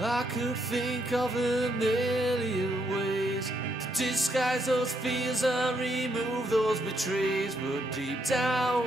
I could think of a million ways to disguise those fears and remove those betrays, but deep down,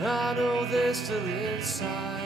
I know they're still inside.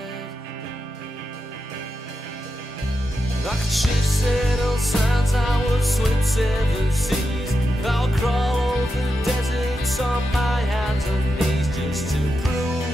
I could shift settle sands, I would swim seven seas, I'll crawl over deserts on my hands and knees just to prove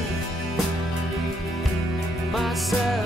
myself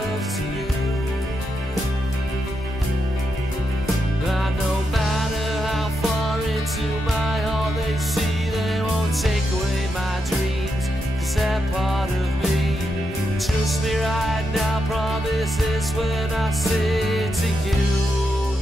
Trust me right now, promise this when I say to you,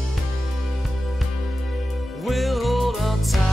we'll hold on tight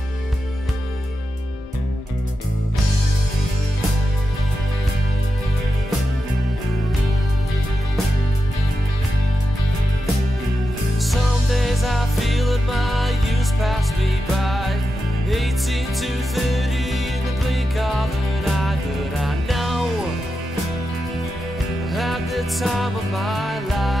the time of my life.